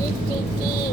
ลิปติกี้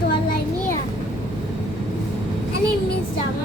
ตัวอะไรเนี่ย อันนี้มีสองไหม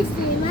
มีสีไหม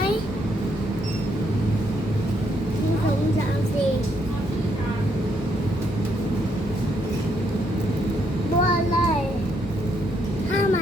หนึ่งสองสามสี่บัวเลยห้าไหม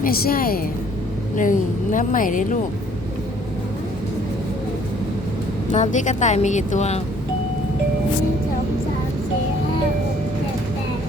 ไม่ใช่หนึ่งนับใหม่ได้ลูก นับที่กระต่ายมีกี่ตัวหนึ่งสองสามสี่ห้าหกเจ็ดแปด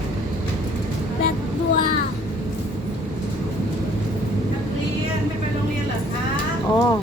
แปดตัวนักเรียนไม่ไปโรงเรียนเหรอคะ อ๋อ